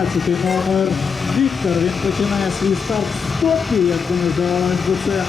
14 номер Віктор. Він починає свій старт з стопки, як би здавалось, бо це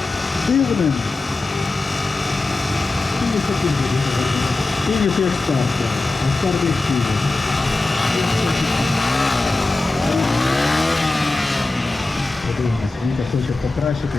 дивним. Фініш таким буде. Фініш як старт. А старт як фініш. Подивимось, Віка хоче покращити,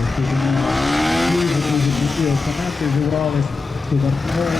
дуже дуже круті опоненти зібрались. Студартмови,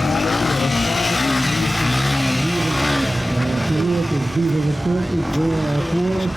дуже високі, до поруч,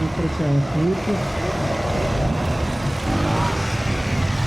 не втрачає швидкість.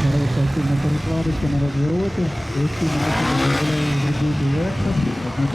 Хороша активна перекладочка на розвороті. Активно дозволяє зробити легко. Однак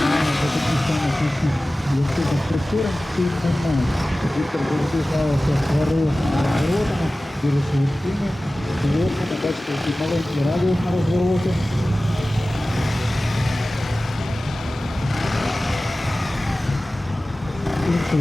немає за такі самі швидкі, як це з прискором, тим. Віктор грався з хорошими розворотами, дуже швидкими, плотними. Бачите, який маленький радіус на розвороті.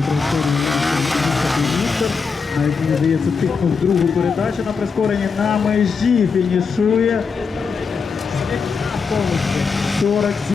Траєкторією Віктор. Навіть мені здається, тикнув другу передачу на прискоренні на межі фінішує. 47